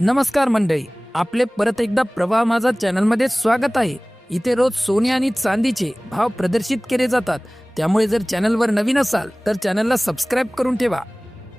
नमस्कार मंडळी आपले परत एकदा प्रवाह माझा चॅनलमध्ये स्वागत आहे. इथे रोज सोने आणि चांदीचे भाव प्रदर्शित केले जातात. त्यामुळे जर चॅनलवर नवीन असाल तर चॅनलला सबस्क्राईब करून ठेवा.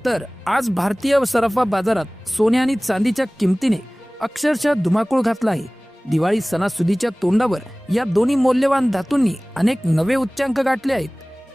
तर आज भारतीय सराफा बाजारात सोने आणि चांदीच्या किमतीने अक्षरशः धुमाकूळ घातला आहे. दिवाळी सणासुदीच्या तोंडावर या दोन्ही मौल्यवान धातूंनी अनेक नवे उच्चांक गाठले आहेत.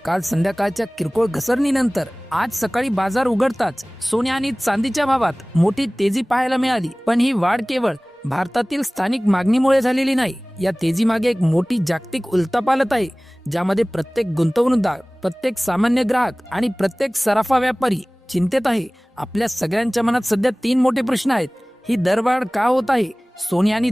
काल संध्याकाळच्या किरकोळ घसरणीनंतर आज सकाळी बाजार उघडताच सोने आणि चांदीच्या भावात मोठी तेजी पाहायला मिळाली. पण ही वाढ केवळ भारतातील स्थानिक मागणीमुळे झालेली नाही. या तेजीमागे एक मोठी जागतिक उलतापालत आहे ज्यामध्ये प्रत्येक गुंतवणूकदार प्रत्येक सामान्य ग्राहक आणि प्रत्येक सराफा व्यापारी चिंतेत आहे. आपल्या सगळ्यांच्या मनात सध्या तीन मोठे प्रश्न आहेत. ही दरवाढ का होत आहे? सोने आणि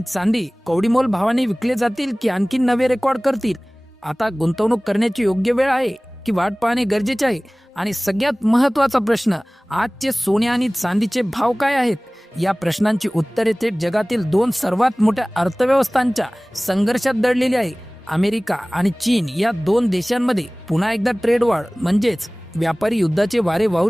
चांदी कवडीमोल भावाने विकले जातील की आणखी नवे रेकॉर्ड करतील? आता गुंतवणूक करण्याची योग्य वेळ आहे की वाट पाहणे गरजेचे आहे? आणि सगळ्यात महत्त्वाचा प्रश्न आजचे सोने आणि चांदीचे भाव काय आहेत? या प्रश्नांची उत्तरे थेट जगातील दोन सर्वात मोठ्या अर्थव्यवस्थांच्या संघर्षात दडलेली आहे. अमेरिका आणि चीन या दोन देशांमध्ये पुन्हा एकदा ट्रेड वाढ म्हणजेच व्यापारी युद्धाचे वारे वाहू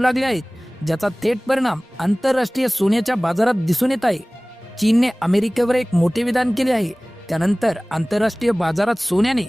लागले आहेत ज्याचा थेट परिणाम आंतरराष्ट्रीय सोन्याच्या बाजारात दिसून येत आहे. चीनने अमेरिकेवर एक मोठे विधान केले आहे. त्यानंतर आंतरराष्ट्रीय बाजारात सोन्याने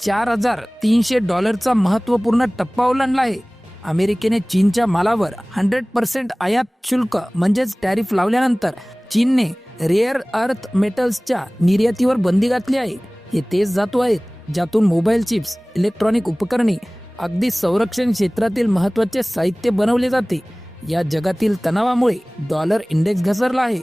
चार हजार तीनशे डॉलरचा महत्त्वपूर्ण टप्पा ओलांडला आहे. अमेरिकेने चीनच्या मालावर हंड्रेड पर्सेंट आयात शुल्क म्हणजेच टॅरिफ लावल्यानंतर चीनने रेअर अर्थ मेटल्सच्या निर्यातीवर बंदी घातली आहे. हे तेच धातू आहेत ज्यातून मोबाईल चिप्स इलेक्ट्रॉनिक उपकरणे अगदी संरक्षण क्षेत्रातील महत्त्वाचे साहित्य बनवले जाते. या जगातील तणावामुळे डॉलर इंडेक्स घसरला आहे.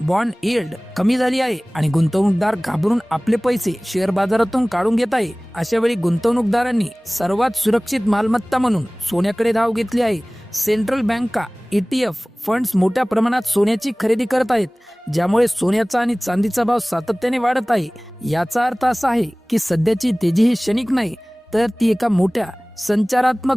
बॉन्ड यील्ड कमी झाली आहे आणि गुंतवणूकदार घाबरून आपले पैसे शेअर बाजारातून काढून घेत आहे. अशा वेळी गुंतवणूकदारांनी सर्वात सुरक्षित मालमत्ता म्हणून सोन्याकडे धाव घेतली आहे. सेंट्रल बँका ईटीएफ फंड्स मोठ्या प्रमाणात सोन्याची खरेदी करत आहेत ज्यामुळे सोन्याचा आणि चांदीचा भाव सातत्याने वाढत आहे. याचा अर्थ असा आहे की सध्याची तेजी ही क्षणिक नाही तर ती एका मोठ्या संचारात्मक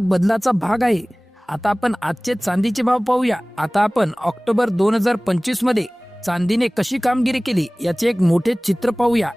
बदलाचा भाग आहे. आता आपण आजचे चांदीचे भाव पाहूया. आता आपण ऑक्टोबर दोन हजार पंचवीसमध्ये चांदीने कशी कामगिरी केली याचे एक मोठे चित्र पाहूया.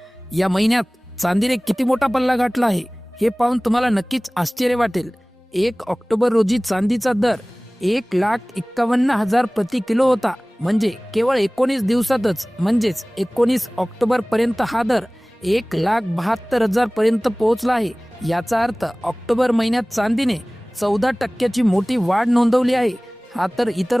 या महिन्यात चांदीने किती मोठा पल्ला गाठला आहे हे पाहून तुम्हाला नक्कीच आश्चर्य वाटेल. एक ऑक्टोबर रोजी चांदीचा दर एक लाख एक्कावन्न हजार प्रति किलो होता. म्हणजे केवळ एकोणीस दिवसातच म्हणजेच एकोणीस ऑक्टोबर पर्यंत हा दर एक लाख बहात्तर हजार पर्यंत पोहोचला आहे. याचा अर्थ ऑक्टोबर महिन्यात चांदीने चौदा टक्क्याची मोठी वाढ नोंदवली आहे. हा तर इतर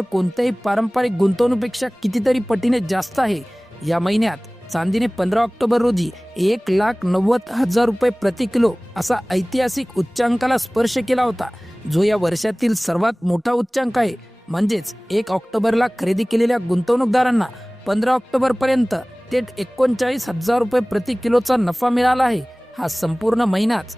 कोणत्याही पारंपरिक गुंतवणूकपेक्षा कितीतरी पटीने जास्त आहे. या महिन्यात चांदीने पंधरा ऑक्टोबर रोजी एक लाख नव्वद हजार रुपये प्रति किलो असा ऐतिहासिक उच्चांकाला स्पर्श केला होता जो या वर्षातील सर्वात मोठा उच्चांक आहे. म्हणजेच एक ऑक्टोबरला खरेदी केलेल्या गुंतवणूकदारांना पंधरा ऑक्टोबरपर्यंत थेट एकोणचाळीस हजार रुपये प्रति किलोचा नफा मिळाला आहे. हा संपूर्ण महिनाच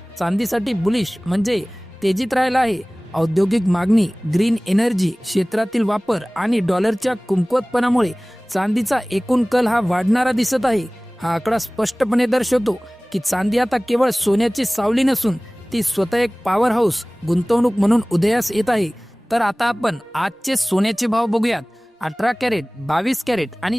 चांदीसाठी बुलिश म्हणजे तेजीत राहिला आहे. औद्योगिक मागणी ग्रीन एनर्जी क्षेत्रातील वापर आणि डॉलरच्या कुमकुवतपणामुळे चांदीचा एकूण कल हा वाढणारा दिसत आहे. हा आकडा स्पष्टपणे दर्शवतो की चांदी आता केवळ सोन्याची सावली नसून ती स्वतः एक पॉवर हाऊस गुंतवणूक म्हणून उदयास येत आहे. तर आता आपण आजचे सोन्याचे भाव बघूयात. अठरा कॅरेट बावीस कॅरेट आणि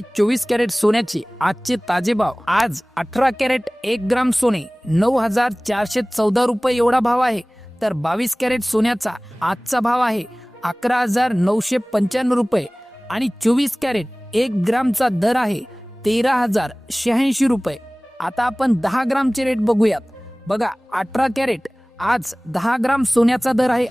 चोवीस कॅरेट सोन्याचे आजचे ताजे भाव. आज अठरा कॅरेट एक ग्राम सोने नऊ हजार चारशे चौदा रुपये एवढा भाव आहे. तर बावीस कॅरेट सोन्याचा आजचा भाव आहे अकरा हजार नऊशे पंच्याण्णव रुपये आणि चोवीस कॅरेट एक ग्रामचा दर आहे तेरा हजार शहाऐंशी रुपये. आता आपण दहा ग्रामचे रेट बघूयात. बघा अठरा कॅरेट आज दहा ग्राम सोन्याचा दर आहे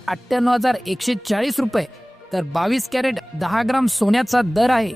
अठ्ठ्याण्णव हजार एकशे चाळीस रुपये. तर बावीस कॅरेट दहा ग्राम सोन्याचा दर आहे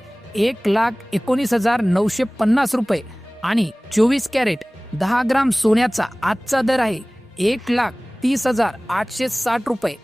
एक लाख एकोणीस हजार नऊशे पन्नास रुपये. आणि चोवीस कॅरेट दहा ग्राम सोन्याचा आजचा दर आहे एक लाख तीस हजार आठशे साठ रुपये.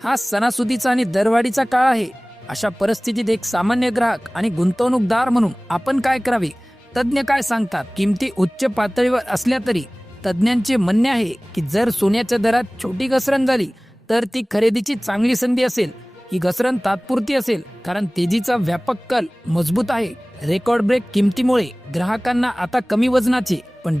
हा सणासुदीचा आणि दरवाढीचा काळ आहे. अशा परिस्थितीत एक सामान्य ग्राहक आणि गुंतवणूकदार म्हणून आपण काय करावे? तज्ज्ञ काय सांगतात? किमती उच्च पातळीवर असल्या तरी तज्ज्ञांचे म्हणणे आहे की जर सोन्याच्या दरात छोटी घसरण झाली तर ती खरेदीची चांगली संधी असेल. ही घसरण तात्पुरती असेल कारण तेजीचा व्यापक कल मजबूत आहे. रेकॉर्ड ब्रेक किमतीमुळे ग्राहकांना आता कमी वजनाचे पण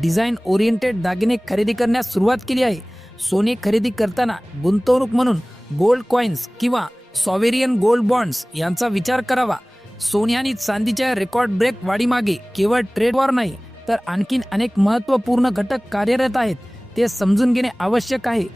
डिझाईन ओरिएंटेड दागिने खरेदी करण्यास सुरुवात केली आहे. सोने खरेदी करताना गुंतवणूक म्हणून गोल्ड कॉइन्स किंवा सॉवेरियन गोल्ड बॉन्ड्स यांचा विचार करावा. सोने आणि चांदीच्या रेकॉर्ड ब्रेक वाढीमागे केवळ ट्रेड वॉर नाही तर आणखीन अनेक महत्त्वपूर्ण घटक कार्यरत आहेत ते समजून घेणे आवश्यक आहे.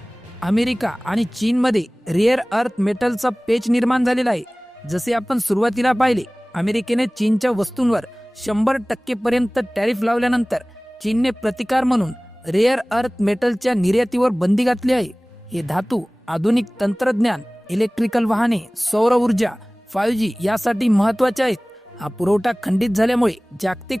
अमेरिका आणि चीनमध्ये रेअर अर्थ मेटलचा पेच निर्माण झालेला आहे. जसे आपण सुरुवातीला पाहिले अमेरिकेने चीनच्या वस्तूंवर शंभर टक्केपर्यंत टॅरिफ लावल्यानंतर चीनने प्रतिकार म्हणून रेअर अर्थ मेटलच्या निर्यातीवर बंदी घातली आहे. हे धातू आधुनिक तंत्रज्ञान इलेक्ट्रिकल वाहने सौर ऊर्जा फाय जी यासाठी महत्त्वाचे आहेत. हा पुरवठा खंडित झाल्यामुळे जागतिक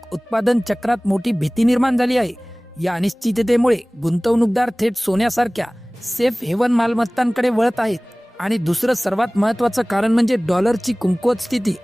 उत्पादन चक्रात मोठी भीती निर्माण झाली आहे. या अनिश्चिततेमुळे गुंतवणूकदार थेट सोन्यासारख्या सेफ हेवन मालमत्तांकडे वळत आहेत. आणि दुसरं सर्वात महत्वाचं कारण म्हणजे डॉलरची कमकुवत स्थिती.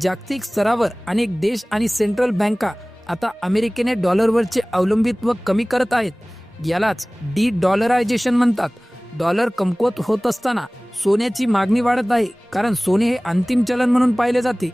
जागतिक स्तरावर अनेक देश आणि सेंट्रल बँका आता अमेरिकेने डॉलरवरचे अवलंबित्व कमी करत आहेत. यालाच डी डॉलरायझेशन म्हणतात. डॉलर कमकुवत होत असताना सोन्याची मागणी वाढत आहे कारण सोने हे अंतिम चलन म्हणून पाहिले जाते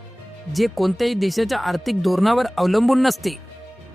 जे कोणत्याही देशाच्या आर्थिक धोरणावर अवलंबून नसते.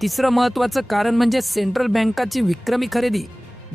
तिसरं महत्त्वाचं कारण म्हणजे सेंट्रल बँकाची विक्रमी खरेदी.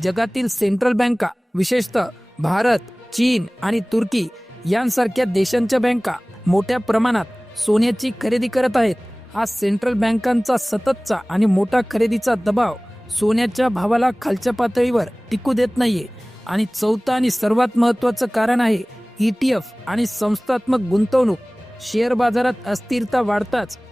जगातील सेंट्रल बँका विशेषतः भारत चीन आणि तुर्की यांसारख्या देशांच्या बँका मोठ्या प्रमाणात सोन्याची खरेदी करत आहेत. हा सेंट्रल बँकांचा सततचा आणि मोठा खरेदीचा दबाव सोन्याच्या भावाला खालच्या पातळीवर टिकू देत नाहीये. आणि चौथं आणि सर्वात महत्वाचं कारण आहे ईटीएफ आणि संस्थात्मक गुंतवणूक. शेअर बाजारात अस्थिरता वाढताच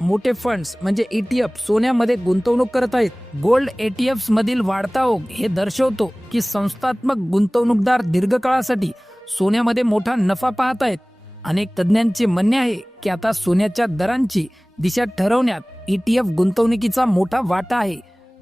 मोठे फंड्स म्हणजे ईटीएफ सोन्यामध्ये गुंतवणूक करत आहेत. गोल्ड एटीएफ मधील वाढता ओघ हे दर्शवतो की संस्थात्मक गुंतवणूकदार दीर्घकाळासाठी सोन्यामध्ये मोठा नफा पाहत आहेत. अनेक तज्ज्ञांचे म्हणणे आहे की आता सोन्याच्या दरांची दिशा ठरवण्यात ईटीएफ गुंतवणुकीचा मोठा वाटा आहे.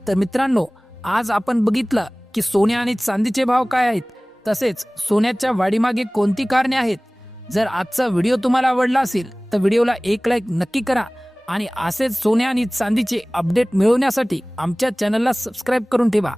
तर मित्रांनो आज आपण बघितलं की सोन्या आणि चांदीचे भाव काय आहेत. तसेच सोन्याच्या वाढीमागे कोणती कारणे आहेत. जर आजचा व्हिडिओ तुम्हाला आवडला असेल तर व्हिडिओला एक लाईक नक्की करा आणि असेच सोन्या आणि चांदीचे अपडेट मिळवण्यासाठी आमच्या चॅनलला सबस्क्राईब करून ठेवा.